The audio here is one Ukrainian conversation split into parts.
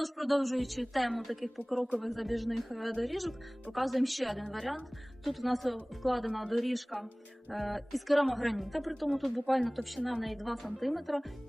Тож, продовжуючи тему таких покрокових забіжних е, доріжок, показуємо ще один варіант. Тут у нас е, вкладена доріжка е, із керамограніта, при тому тут буквально товщина в неї 2 см.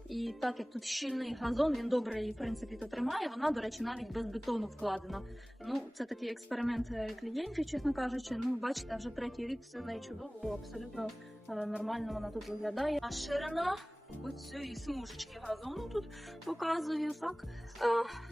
І так як тут щільний газон, він добре її в принципі то тримає. Вона, до речі, навіть без бетону вкладена. Ну, це такий експеримент е, клієнтів, чесно кажучи. Ну, бачите, вже третій рік все неї чудово, абсолютно нормально вона тут виглядає. А ширина ось смужечки газону тут показую, так?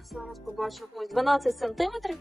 Зараз побачимо ось 12 сантиметрів.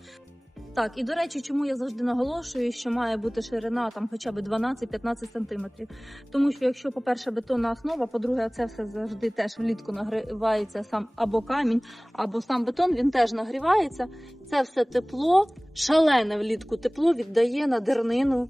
Так, і до речі, чому я завжди наголошую, що має бути ширина там хоча б 12-15 сантиметрів. Тому що якщо, по-перше, бетонна основа, по-друге, це все завжди теж влітку нагрівається сам або камінь, або сам бетон, він теж нагрівається. Це все тепло, шалене влітку тепло віддає на дернину,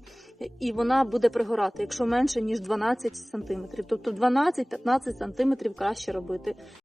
і вона буде пригорати, якщо менше ніж 12 сантиметрів. Тобто 12-15 сантиметрів краще робити.